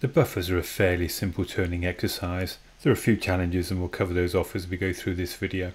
The buffers are a fairly simple turning exercise. There are a few challenges and we'll cover those off as we go through this video.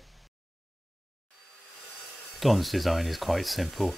Don's design is quite simple.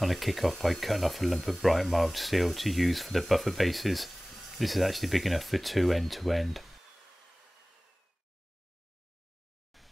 I'm going to kick off by cutting off a lump of bright mild steel to use for the buffer bases. This is actually big enough for two end to end.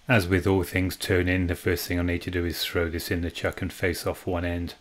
As with all things turning, the first thing I need to do is throw this in the chuck and face off one end.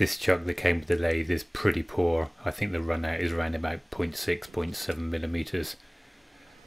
This chuck that came with the lathe is pretty poor. I think the run out is around about 0.6, 0.7 millimeters.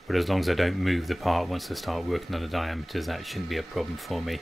But as long as I don't move the part once I start working on the diameters, that shouldn't be a problem for me.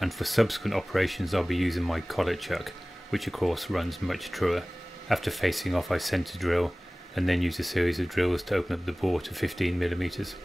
And for subsequent operations, I'll be using my collet chuck, which of course runs much truer. After facing off, I center drill and then use a series of drills to open up the bore to 15 millimeters.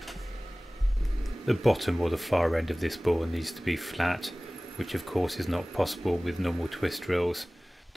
The bottom or the far end of this bore needs to be flat, which of course is not possible with normal twist drills.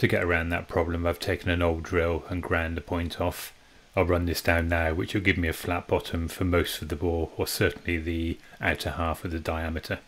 To get around that problem I've taken an old drill and ground the point off. I'll run this down now which will give me a flat bottom for most of the bore or certainly the outer half of the diameter.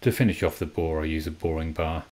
To finish off the bore I use a boring bar.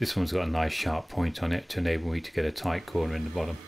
This one's got a nice sharp point on it to enable me to get a tight corner in the bottom.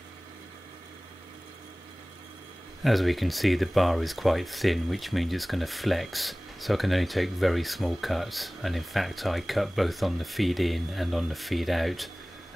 As we can see the bar is quite thin which means it's going to flex so I can only take very small cuts and in fact I cut both on the feed in and on the feed out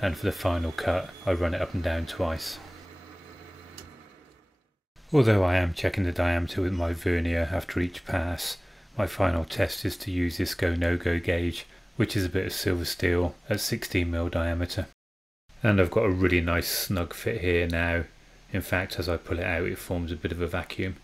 and for the final cut I run it up and down twice. Although I am checking the diameter with my vernier after each pass, my final test is to use this go no go gauge which is a bit of silver steel at 16mm diameter. And I've got a really nice snug fit here now in fact, as I pull it out, it forms a bit of a vacuum.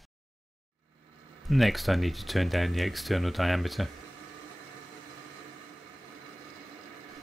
Next, I need to turn down the external diameter.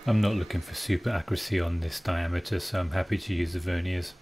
I'm not looking for super accuracy on this diameter, so I'm happy to use the verniers.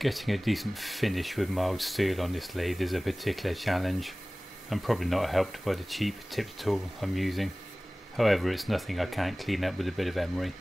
Getting a decent finish with mild steel on this lathe is a particular challenge. I'm probably not helped by the cheap tip tool I'm using. However, it's nothing I can't clean up with a bit of emery.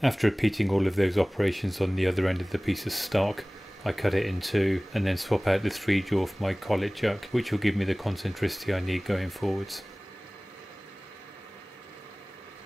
After repeating all of those operations on the other end of the piece of stock, I cut it in two and then swap out the 3 jaw for my collet chuck, which will give me the concentricity I need going forwards.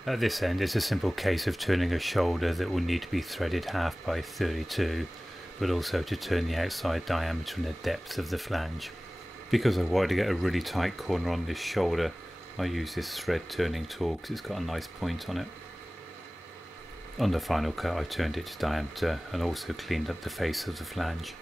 At this end it's a simple case of turning a shoulder that will need to be threaded half by 32 but also to turn the outside diameter and the depth of the flange. Because I wanted to get a really tight corner on this shoulder I use this thread turning tool because it's got a nice point on it. On the final cut I turned it to diameter and also cleaned up the face of the flange.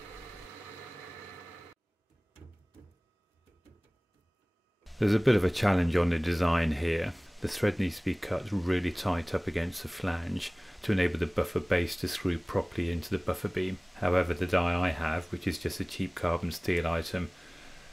There's a bit of a challenge on the design here. The thread needs to be cut really tight up against the flange to enable the buffer base to screw properly into the buffer beam. However the die I have, which is just a cheap carbon steel item,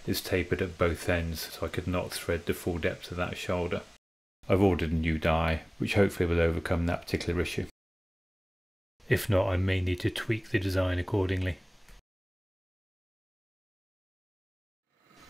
is tapered at both ends so I could not thread the full depth of that shoulder. I've ordered a new die, which hopefully will overcome that particular issue. If not, I may need to tweak the design accordingly.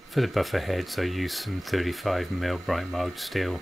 For the buffer heads I used some 35mm bright mild steel.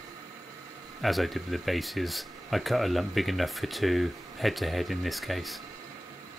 As I did with the bases, I cut a lump big enough for two, head to head in this case.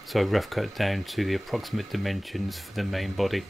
So I rough cut down to the approximate dimensions for the main body.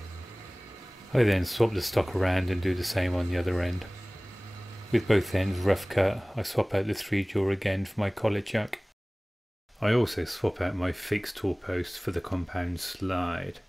I then swap the stock around and do the same on the other end. With both ends rough cut, I swap out the 3 jaw again for my collet chuck. I also swap out my fixed tool post for the compound slide.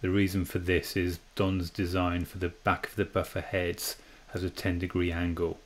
The reason for this is Don's design for the back of the buffer heads has a 10 degree angle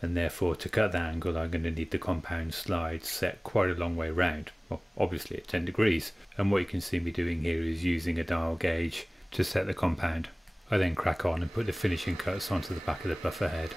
and therefore to cut that angle I'm going to need the compound slide set quite a long way round, well obviously at 10 degrees and what you can see me doing here is using a dial gauge to set the compound. I then crack on and put the finishing cuts onto the back of the buffer head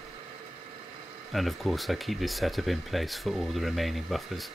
and of course I keep this setup in place for all the remaining buffers.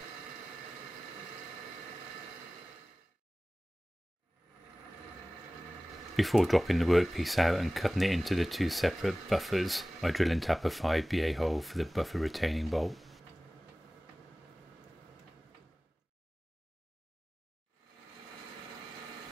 Before dropping the workpiece out and cutting it into the two separate buffers, I drill and tap a 5 BA hole for the buffer retaining bolt.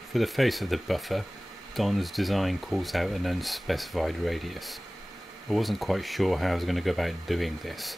For the face of the buffer, Don's design calls out an unspecified radius. I wasn't quite sure how I was going to go about doing this.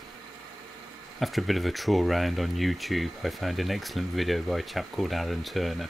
After a bit of a trawl around on YouTube I found an excellent video by a chap called Alan Turner.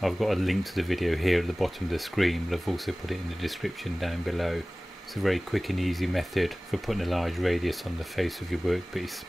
I've got a link to the video here at the bottom of the screen but I've also put it in the description down below. It's a very quick and easy method for putting a large radius on the face of your workpiece.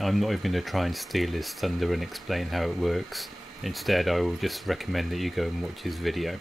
I'm not even going to try and steal his thunder and explain how it works. Instead I will just recommend that you go and watch his video.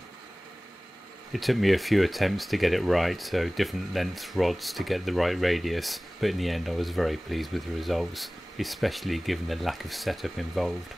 It took me a few attempts to get it right, so different length rods to get the right radius, but in the end I was very pleased with the results, especially given the lack of setup involved.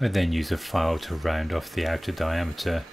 I then use a file to round off the outer diameter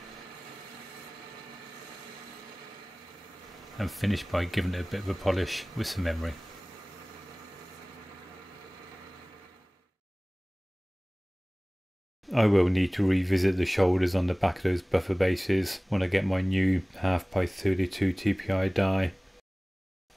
and finish by giving it a bit of a polish with some emery. I will need to revisit the shoulders on the back of those buffer bases when I get my new half by 32 TPI die.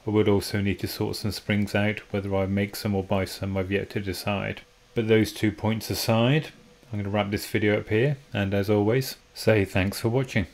I would also need to sort some springs out, whether I make some or buy some I've yet to decide. But those two points aside, I'm going to wrap this video up here and as always say thanks for watching.